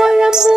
குழம்பு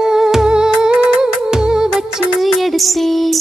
வச்சு எடுத்தேன்.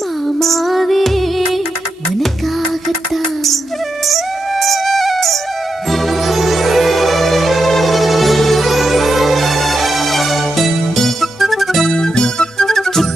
மாமாவே உனக்காகத்தான்.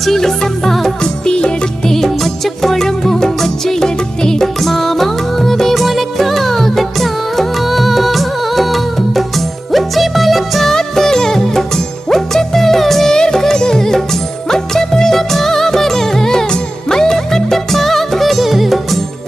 சில்லி சம்பா குத்தி எடுத்தேன். மொச்ச குழம்பும் வச்சு எடுத்தேன்.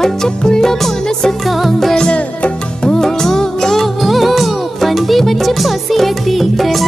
பச்சை புள்ள மனசு தாங்கல. பந்தி வச்சு பசிய தீக்கல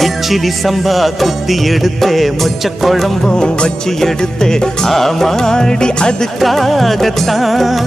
கிச்சிலி சம்பா குத்தி எடுத்தே மொச்ச குழம்பும் வச்சு எடுத்தே ஆமாடி அதுக்காகத்தான்.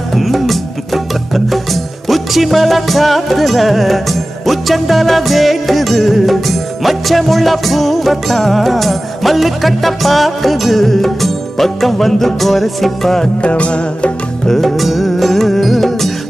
உச்சி மலை காத்துல உச்சந்தல வேக்குது மச்சமுள்ள பூவத்தான் மல்லு கட்ட பாக்குது பக்கம் வந்து போரசி பார்க்கவா?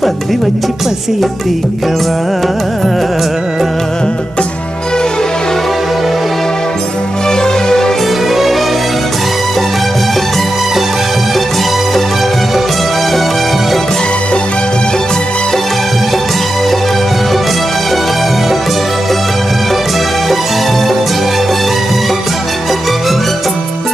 பந்தி வச்சு பசிய தீக்கவா?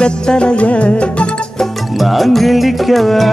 வெத்தலைய நாங்கிழிக்கவா?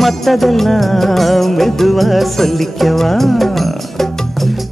மத்ததெல்லாம் மெதுவா சொல்லிக்கவா?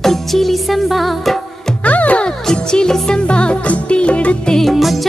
கிச்சிலி சம்பா கிச்சிலி சம்பா குத்தி எடுத்தேன் மச்ச.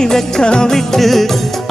காட்சி வெக்காவிட்டு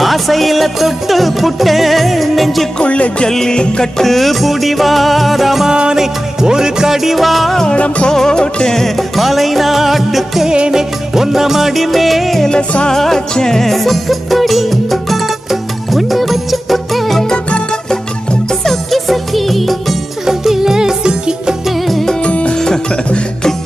ஆசையில தொட்டு புட்டேன். நெஞ்சுக்குள்ள ஜல்லி கட்டு புடிவாரமானே ஒரு கடிவாளம் போட்டேன். மலை நாட்டு தேனே ஒன்ன மடி மேல சாச்சேன்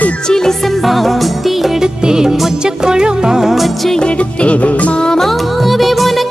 கிச்சிலி சம்பா குத்தி எடுத்தேன். மொச்ச குழம்பு வச்சு எடுத்தேன். மாமாவே உனக்கு